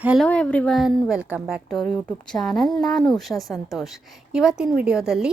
Hello everyone welcome back to our YouTube channel ನಾನು ಉಷಾ ಸಂತೋಷ್. ಇವತ್ತಿನ ವಿಡಿಯೋದಲ್ಲಿ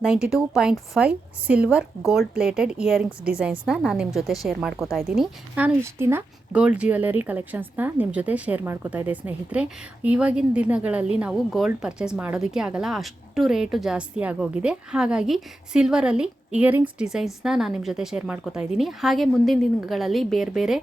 ninety two point five silver gold plated earrings ಡಿಸೈನ್ಸ್ನ ನಾನು ನಿಮ್ಮ ಜೊತೆ ಶೇರ್ ಮಾಡ್ಕೋತಾ ಇದ್ದೀನಿ. ನಾನು ಇಷ್ಟು ದಿನ ಗೋಲ್ಡ್ ಜ್ಯುವೆಲರಿ ಕಲೆಕ್ಷನ್ಸ್ನ ನಿಮ್ಮ ಜೊತೆ ಶೇರ್ ಮಾಡ್ಕೋತಾ ಇದ್ದೆ ಸ್ನೇಹಿತರೆ. ಇವಾಗಿನ ದಿನಗಳಲ್ಲಿ ನಾವು ಗೋಲ್ಡ್ ಪರ್ಚೇಸ್ ಮಾಡೋದಕ್ಕೆ ಆಗಲ್ಲ, ಅಷ್ಟು ರೇಟು ಜಾಸ್ತಿ ಆಗೋಗಿದೆ. ಹಾಗಾಗಿ ಸಿಲ್ವರಲ್ಲಿ ಇಯರಿಂಗ್ಸ್ ಡಿಸೈನ್ಸ್ನ ನಾನು ನಿಮ್ಮ ಜೊತೆ ಶೇರ್ ಮಾಡ್ಕೋತಾ ಇದ್ದೀನಿ. ಹಾಗೆ ಮುಂದಿನ ದಿನಗಳಲ್ಲಿ ಬೇರೆ ಬೇರೆ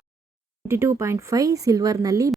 ನೈಂಟಿ ಟೂ ಪಾಯಿಂಟ್ ಫೈವ್ ಸಿಲ್ವರ್ನಲ್ಲಿ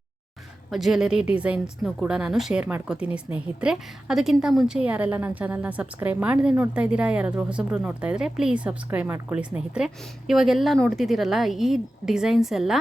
ಜ್ಯುವೆಲರಿ ಡಿಸೈನ್ಸ್ನು ಕೂಡ ನಾನು ಶೇರ್ ಮಾಡ್ಕೋತೀನಿ ಸ್ನೇಹಿತರೆ. ಅದಕ್ಕಿಂತ ಮುಂಚೆ ಯಾರೆಲ್ಲ ನನ್ನ ಚಾನಲ್ನ ಸಬ್ಸ್ಕ್ರೈಬ್ ಮಾಡದೇ ನೋಡ್ತಾ ಇದ್ದೀರಾ, ಯಾರಾದರೂ ಹೊಸಬ್ರು ನೋಡ್ತಾ ಇದ್ದರೆ ಪ್ಲೀಸ್ ಸಬ್ಸ್ಕ್ರೈಬ್ ಮಾಡ್ಕೊಳ್ಳಿ ಸ್ನೇಹಿತರೆ. ಇವಾಗೆಲ್ಲ ನೋಡ್ತಿದ್ದೀರಲ್ಲ, ಈ ಡಿಸೈನ್ಸ್ ಎಲ್ಲ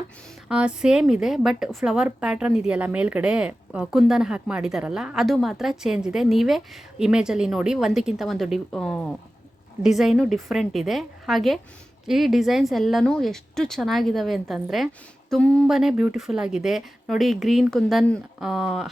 ಸೇಮ್ ಇದೆ, ಬಟ್ ಫ್ಲವರ್ ಪ್ಯಾಟ್ರನ್ ಇದೆಯಲ್ಲ ಮೇಲ್ಗಡೆ ಕುಂದನ ಹಾಕಿ ಮಾಡಿದಾರಲ್ಲ, ಅದು ಮಾತ್ರ ಚೇಂಜ್ ಇದೆ. ನೀವೇ ಇಮೇಜಲ್ಲಿ ನೋಡಿ, ಒಂದಕ್ಕಿಂತ ಒಂದು ಡಿ ಡಿಸೈನು ಡಿಫ್ರೆಂಟ್ ಇದೆ. ಹಾಗೆ ಈ ಡಿಸೈನ್ಸ್ ಎಲ್ಲನೂ ಎಷ್ಟು ಚೆನ್ನಾಗಿದ್ದಾವೆ ಅಂತಂದರೆ ತುಂಬಾ ಬ್ಯೂಟಿಫುಲ್ ಆಗಿದೆ. ನೋಡಿ ಗ್ರೀನ್ ಕುಂದನ್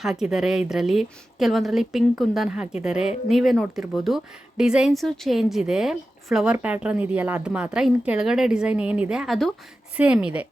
ಹಾಕಿದ್ದಾರೆ ಇದರಲ್ಲಿ. ಕೆಲವೊಂದರಲ್ಲಿ ಪಿಂಕ್ ಕುಂದನ್ ಹಾಕಿದ್ದಾರೆ. ನೀವೇ ನೋಡ್ತಿರ್ಬೋದು. ಡಿಸೈನ್ಸು ಚೇಂಜ್ ಇದೆ. ಫ್ಲವರ್ ಪ್ಯಾಟ್ರನ್ ಇದೆಯಲ್ಲ, ಅದು ಮಾತ್ರ. ಇನ್ನು ಕೆಳಗಡೆ ಡಿಸೈನ್ ಏನಿದೆ, ಅದು ಸೇಮ್ ಇದೆ.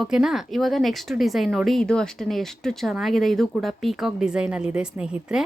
ಓಕೆನಾ ಇವಾಗ ನೆಕ್ಸ್ಟ್ ಡಿಸೈನ್ ನೋಡಿ, ಇದು ಅಷ್ಟೇ ಎಷ್ಟು ಚೆನ್ನಾಗಿದೆ. ಇದು ಕೂಡ ಪೀಕಾಕ್ ಡಿಸೈನಲ್ಲಿದೆ ಸ್ನೇಹಿತರೆ.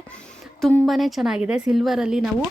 ತುಂಬಾ ಚೆನ್ನಾಗಿದೆ. ಸಿಲ್ವರಲ್ಲಿ ನಾವು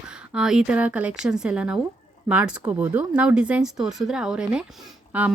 ಈ ಥರ ಕಲೆಕ್ಷನ್ಸ್ ಎಲ್ಲ ನಾವು ಮಾಡಿಸ್ಕೋಬೋದು. ನಾವು ಡಿಸೈನ್ಸ್ ತೋರಿಸಿದ್ರೆ ಅವರೇ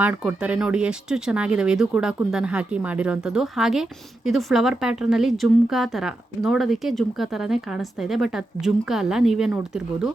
ಮಾಡಿಕೊಡ್ತಾರೆ. ನೋಡಿ, ಎಷ್ಟು ಚೆನ್ನಾಗಿದ್ದಾವೆ ಇದು ಕೂಡ ಕುಂದನ್ ಹಾಕಿ ಮಾಡಿರೋವಂಥದ್ದು ಹಾಗೆ ಇದು ಫ್ಲವರ್ ಪ್ಯಾಟ್ರನಲ್ಲಿ ಜುಮ್ಕಾ ಥರ. ನೋಡೋದಕ್ಕೆ ಜುಮ್ಕಾ ಥರನೇ ಕಾಣಿಸ್ತಾ ಇದೆ, ಬಟ್ ಅದು ಜುಮ್ಕಾ ಅಲ್ಲ, ನೀವೇ ನೋಡ್ತಿರ್ಬೋದು.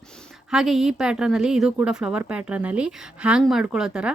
ಹಾಗೆ ಈ ಪ್ಯಾಟ್ರನಲ್ಲಿ, ಇದು ಕೂಡ ಫ್ಲವರ್ ಪ್ಯಾಟ್ರನಲ್ಲಿ ಹ್ಯಾಂಗ್ ಮಾಡ್ಕೊಳ್ಳೋ ಥರ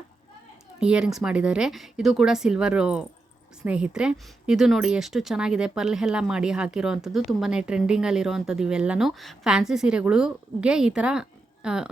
ಇಯರಿಂಗ್ಸ್ ಮಾಡಿದ್ದಾರೆ. ಇದು ಕೂಡ ಸಿಲ್ವರ್ ಸ್ನೇಹಿತರೆ. ಇದು ನೋಡಿ, ಎಷ್ಟು ಚೆನ್ನಾಗಿದೆ. ಪರ್ಲ್ ಎಲ್ಲ ಮಾಡಿ ಹಾಕಿರೋವಂಥದ್ದು ತುಂಬಾ ಟ್ರೆಂಡಿಂಗಲ್ಲಿರೋವಂಥದ್ದು ಇವೆಲ್ಲನೂ. ಫ್ಯಾನ್ಸಿ ಸೀರೆಗಳಿಗೆ ಈ ಥರ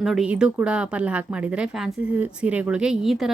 ನೋಡಿ, ಇದು ಕೂಡ ಪರ್ಲ್ ಹಾಕಿ ಮಾಡಿದರೆ ಫ್ಯಾನ್ಸಿ ಸೀರೆಗಳಿಗೆ ಈ ಥರ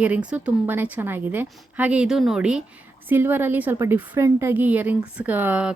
ಇಯರಿಂಗ್ಸು ತುಂಬಾ ಚೆನ್ನಾಗಿದೆ. ಹಾಗೆ ಇದು ನೋಡಿ ಸಿಲ್ವರಲ್ಲಿ ಸ್ವಲ್ಪ ಡಿಫ್ರೆಂಟಾಗಿ ಇಯರಿಂಗ್ಸ್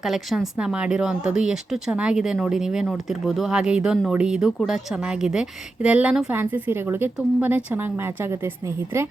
ಕಲೆಕ್ಷನ್ಸ್ನ ಮಾಡಿರೋ ಅಂಥದ್ದು ಎಷ್ಟು ಚೆನ್ನಾಗಿದೆ ನೋಡಿ, ನೀವೇ ನೋಡ್ತಿರ್ಬೋದು. ಹಾಗೆ ಇದೊಂದು ನೋಡಿ, ಇದು ಕೂಡ ಚೆನ್ನಾಗಿದೆ. ಇದೆಲ್ಲನೂ ಫ್ಯಾನ್ಸಿ ಸೀರೆಗಳಿಗೆ ತುಂಬಾ ಚೆನ್ನಾಗಿ ಮ್ಯಾಚ್ ಆಗುತ್ತೆ ಸ್ನೇಹಿತರೆ.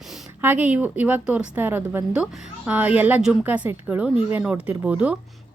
ಹಾಗೆ ಇವು, ಇವಾಗ ತೋರಿಸ್ತಾ ಇರೋದು ಬಂದು ಎಲ್ಲ ಜುಮ್ಕಾ ಸೆಟ್ಗಳು ನೀವೇ ನೋಡ್ತಿರ್ಬೋದು.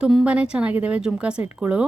ತುಂಬಾ ಚೆನ್ನಾಗಿದ್ದಾವೆ ಜುಮ್ಕಾ ಸೆಟ್ಗಳು.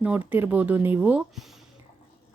ನೋಡ್ತಿರ್ಬೋದು ನೀವು.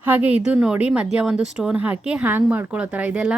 ಹಾಗೆ ಇದು ನೋಡಿ ಮಧ್ಯ ಒಂದು ಸ್ಟೋನ್ ಹಾಕಿ ಹ್ಯಾಂಗ್ ಮಾಡ್ಕೊಳ್ಳೋ ಥರ ಇದೆಲ್ಲ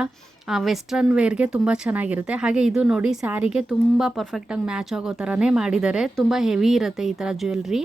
ವೆಸ್ಟ್ರನ್ ವೇರ್ಗೆ ತುಂಬ ಚೆನ್ನಾಗಿರುತ್ತೆ. ಹಾಗೆ ಇದು ನೋಡಿ ಸ್ಯಾರಿಗೆ ತುಂಬ ಪರ್ಫೆಕ್ಟಾಗಿ ಮ್ಯಾಚ್ ಆಗೋ ಥರನೇ ಮಾಡಿದ್ದಾರೆ. ತುಂಬ ಹೆವಿ ಇರುತ್ತೆ ಈ ಥರ ಜ್ಯುವೆಲ್ರಿ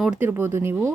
ನೋಡ್ತಿರ್ಬೋದು ನೀವು.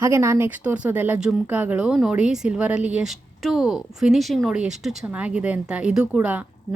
ಹಾಗೆ ನಾನು ನೆಕ್ಸ್ಟ್ ತೋರಿಸೋದೆಲ್ಲ ಜುಮ್ಕಾಗಳು. ನೋಡಿ ಸಿಲ್ವರಲ್ಲಿ ಎಷ್ಟು ಫಿನಿಶಿಂಗ್ ನೋಡಿ ಎಷ್ಟು ಚೆನ್ನಾಗಿದೆ ಅಂತ. ಇದು ಕೂಡ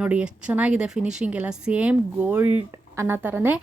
ನೋಡಿ ಎಷ್ಟು ಚೆನ್ನಾಗಿದೆ ಫಿನಿಶಿಂಗ್ ಎಲ್ಲ. ಸೇಮ್ ಗೋಲ್ಡ್ ಅನ್ನೋ ಥರನೇ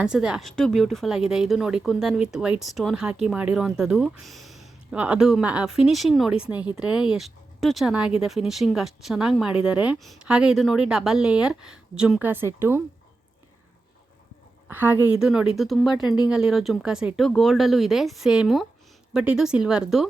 ಅನಿಸುತ್ತೆ. ಅಷ್ಟು ಬ್ಯೂಟಿಫುಲ್ ಆಗಿದೆ. ಇದು ನೋಡಿ ಕುಂದನ್ ವಿತ್ ವೈಟ್ ಸ್ಟೋನ್ ಹಾಕಿ ಮಾಡಿರೋವಂಥದ್ದು ಅದು ಮ್ಯಾ ಫಿನಿಶಿಂಗ್ ನೋಡಿ ಸ್ನೇಹಿತರೆ, ಎಷ್ಟು ಚೆನ್ನಾಗಿದೆ ಫಿನಿಶಿಂಗ್ ಅಷ್ಟು ಚೆನ್ನಾಗಿ ಮಾಡಿದ್ದಾರೆ. ಹಾಗೆ ಇದು ನೋಡಿ ಡಬಲ್ ಲೇಯರ್ ಜುಮ್ಕಾ ಸೆಟ್ಟು. ಹಾಗೆ ಇದು ನೋಡಿ, ಇದು ತುಂಬ ಟ್ರೆಂಡಿಂಗಲ್ಲಿರೋ ಜುಮ್ಕಾ ಸೆಟ್ಟು. ಗೋಲ್ಡಲ್ಲೂ ಇದೆ ಸೇಮು ಬಟ್ ಇದು ಸಿಲ್ವರ್ದು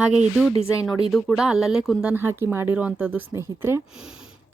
ಹಾಗೆ ಇದು ಡಿಸೈನ್ ನೋಡಿ, ಇದು ಕೂಡ ಅಲ್ಲಲ್ಲೇ ಕುಂದನ್ ಹಾಕಿ ಮಾಡಿರೋ ಅಂಥದ್ದು ಸ್ನೇಹಿತರೆ.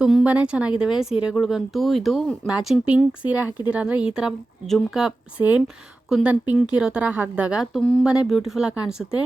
ತುಂಬಾ ಚೆನ್ನಾಗಿದ್ದಾವೆ ಸೀರೆಗಳಿಗಂತೂ. ಇದು ಮ್ಯಾಚಿಂಗ್ ಪಿಂಕ್ ಸೀರೆ ಹಾಕಿದ್ದೀರಾ ಅಂದರೆ ಈ ಥರ ಜುಮ್ಕಾ ಸೇಮ್ ಕುಂದನ್ ಪಿಂಕ್ ಇರೋ ಥರ ಹಾಕಿದಾಗ ತುಂಬಾ ಬ್ಯೂಟಿಫುಲ್ಲಾಗಿ ಕಾಣಿಸುತ್ತೆ.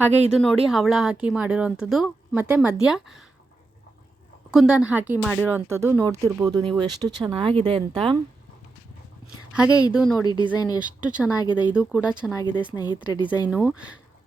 ಹಾಗೆ ಇದು ನೋಡಿ ಹವಳ ಹಾಕಿ ಮಾಡಿರೋವಂಥದ್ದು ಮತ್ತು ಮಧ್ಯ ಕುಂದನ್ ಹಾಕಿ ಮಾಡಿರೋ ಅಂಥದ್ದು ನೋಡ್ತಿರ್ಬೋದು ನೀವು ಎಷ್ಟು ಚೆನ್ನಾಗಿದೆ ಅಂತ. ಹಾಗೆ ಇದು ನೋಡಿ ಡಿಸೈನ್ ಎಷ್ಟು ಚೆನ್ನಾಗಿದೆ. ಇದು ಕೂಡ ಚೆನ್ನಾಗಿದೆ ಸ್ನೇಹಿತರೆ ಡಿಸೈನು.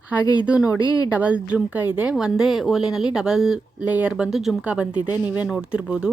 ಹಾಗೆ ಇದು ನೋಡಿ ಡಬಲ್ ಜುಮ್ಕಾ ಇದೆ. ಒಂದೇ ಓಲೆನಲ್ಲಿ ಡಬಲ್ ಲೇಯರ್ ಬಂದು ಜುಮ್ಕಾ ಬಂದಿದೆ. ನೀವೇ ನೋಡ್ತಿರ್ಬೋದು.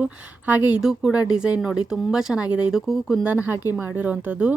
ಹಾಗೆ ಇದು ಕೂಡ ಡಿಸೈನ್ ನೋಡಿ ತುಂಬ ಚೆನ್ನಾಗಿದೆ. ಇದಕ್ಕೂ ಕುಂದನ್ ಹಾಕಿ ಮಾಡಿರೋವಂಥದ್ದು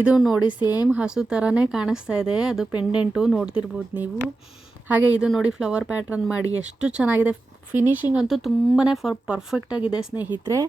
ಇದು ನೋಡಿ ಸೇಮ್ ಹಸು ಥರನೇ ಕಾಣಿಸ್ತಾ ಇದೆ. ಅದು ಪೆಂಡೆಂಟು ನೋಡ್ತಿರ್ಬೋದು ನೀವು. ಹಾಗೆ ಇದು ನೋಡಿ ಫ್ಲವರ್ ಪ್ಯಾಟ್ರನ್ ಮಾಡಿ ಎಷ್ಟು ಚೆನ್ನಾಗಿದೆ. ಫಿನಿಶಿಂಗ್ ಅಂತೂ ತುಂಬಾ ಫರ್ ಪರ್ಫೆಕ್ಟಾಗಿದೆ ಸ್ನೇಹಿತರೆ.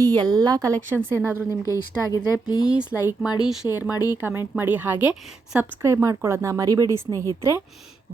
ಈ ಎಲ್ಲ ಕಲೆಕ್ಷನ್ಸ್ ಏನಾದರೂ ನಿಮಗೆ ಇಷ್ಟ ಆಗಿದರೆ ಪ್ಲೀಸ್ ಲೈಕ್ ಮಾಡಿ ಶೇರ್ ಮಾಡಿ ಕಮೆಂಟ್ ಮಾಡಿ, ಹಾಗೆ ಸಬ್ಸ್ಕ್ರೈಬ್ ಮಾಡ್ಕೊಳ್ಳೋದನ್ನ ಮರಿಬೇಡಿ ಸ್ನೇಹಿತರೆ.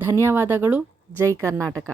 ಧನ್ಯವಾದಗಳು. ಜೈ ಕರ್ನಾಟಕ.